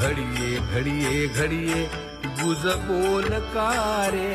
घडिये घडिये घडिये गुज बोलकारे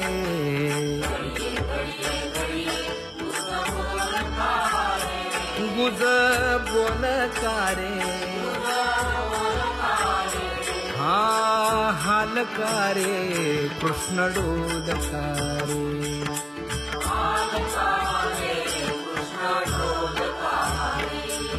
गुज बोलकारे हा हालकारे कृष्ण डोलकारे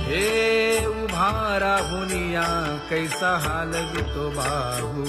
हे तुम्हारा राहुनिया कैसा हाल तो बाबू?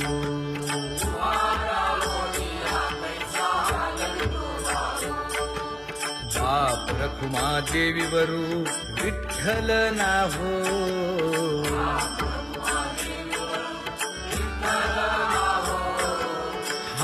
बाप रखुमा देवी वरू विठ्ठल नाहो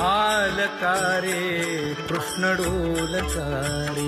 हालकारे कृष्ण डोलकारे